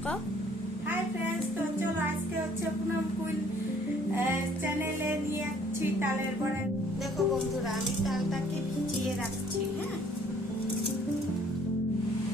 ক হাই তো চলো আজকে হচ্ছে পুনম কুইন চ্যানেলে নিয়ে যাচ্ছি তালের বড়া দেখো বন্ধুরা আমি তালটাকে ভিজিয়ে রাখছি হ্যাঁ?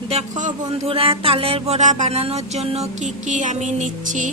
দেখো বন্ধুরা তালের বড়া বানানোর জন্য কি কি আমি নিচ্ছি?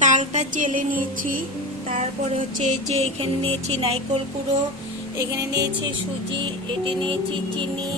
তালটা চেলে নিয়েছি তারপরে হচ্ছে এই যে এখানে নিয়েছি নাইকল কুড়ো এখানে নিয়েছি সুজি এটি নিয়েছি চিনি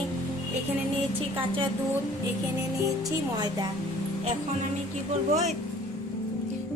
এখানে নিয়েছি কাঁচা দুধ এখানে নিয়েছি ময়দা। এখন আমি কি করব?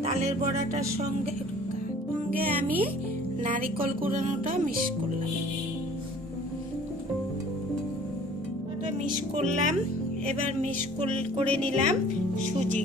তালের বড়াটার সঙ্গে সঙ্গে আমি নারিকল কুড়ানোটা মিক্স করলাম। মিক্স করলাম, এবার মিক্স করে নিলাম সুজি।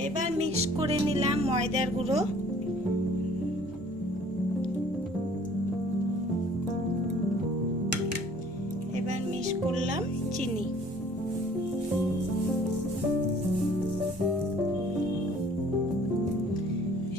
এবার মিক্স করে নিলাম ময়দার গুঁড়ো। এবার মিক্স করলাম চিনি।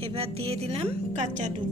এবার দিয়ে দিলাম কাঁচা দুধ।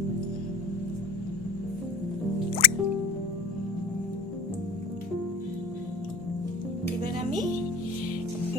এবার আমি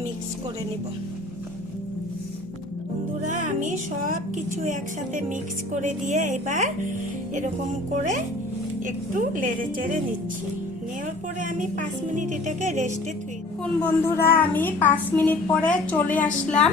মিক্স করে নেব। বন্ধুরা, আমি সব কিছু একসাথে মিক্স করে দিয়ে এবার এরকম করে একটু লেড়ে চেড়ে নিচ্ছি। নেওয়ার পরে আমি পাঁচ মিনিট এটাকে রেস্টে থুই। কোন বন্ধুরা, আমি পাঁচ মিনিট পরে চলে আসলাম।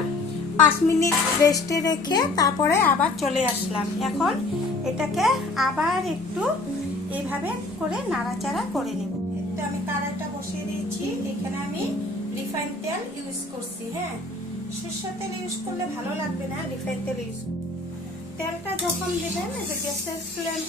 পাঁচ মিনিট রেস্টে রেখে তারপরে আবার চলে আসলাম। এখন এটাকে আবার একটু এইভাবে করে নাড়াচাড়া করে নেব। তো আমি কাড়াটা বসিয়ে দিয়েছি। এখানে আমি রিফাইন তেল ইউজ করছি হ্যাঁ? সরষের তেল ইউজ করলে ভালো লাগবে না রিফাইন তেল ইউজ তেলটা যখন দেবেন যে গ্যাসের ফ্লেম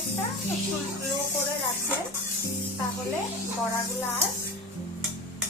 একটা একটু লো করে রাখবেন, তাহলে বড়াগুলো আর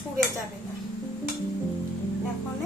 পুড়ে যাবে না। এখন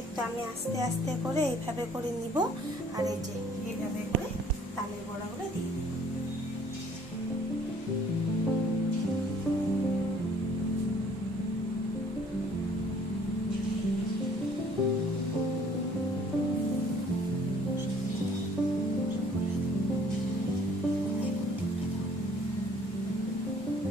একটু আমি আস্তে আস্তে করে এইভাবে করে নিব। আর এই যে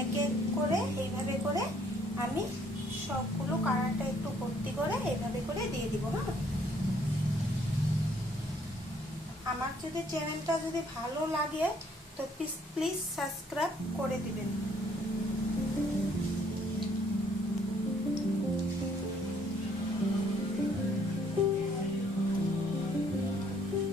এক এক করে, এইভাবে করে আমি সবগুলো কালারটা একটু ভর্তি করে এইভাবে করে দিয়ে দিব হ্যাঁ? আমার যদি চ্যানেলটা যদি ভালো লাগে, তো প্লিজ প্লিজ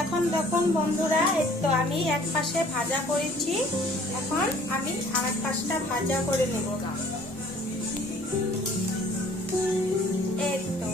এখন দেখুন বন্ধুরা তো আমি এক পাশে ভাজা করেছি। এখন আমি আর এক পাশটা ভাজা করে নেব। তো,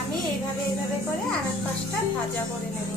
আমি এইভাবে এইভাবে করে আর এক পাশটা ভাজা করে নেব।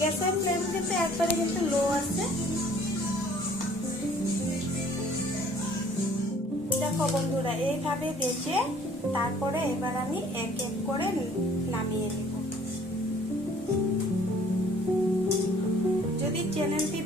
গ্যাসের ফ্লেম কিন্তু একবারে কিন্তু লো আছে। দেখো বন্ধুরা, এইভাবে ভেজে তারপরে এবার আমি এক এক করে নামিয়ে নেব।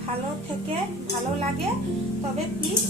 ভালো থেকে ভালো লাগে, তবে প্লিজ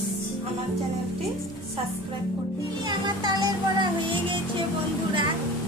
আমার চ্যানেলটি সাবস্ক্রাইব করুন। আমার তালের বড়া হয়ে গেছে বন্ধুরা।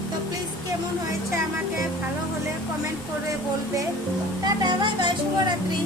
তো প্লিজ কেমন হয়েছে আমাকে ভালো হলে কমেন্ট করে বলবে। টাটা বাই বাই শুভরাত্রি।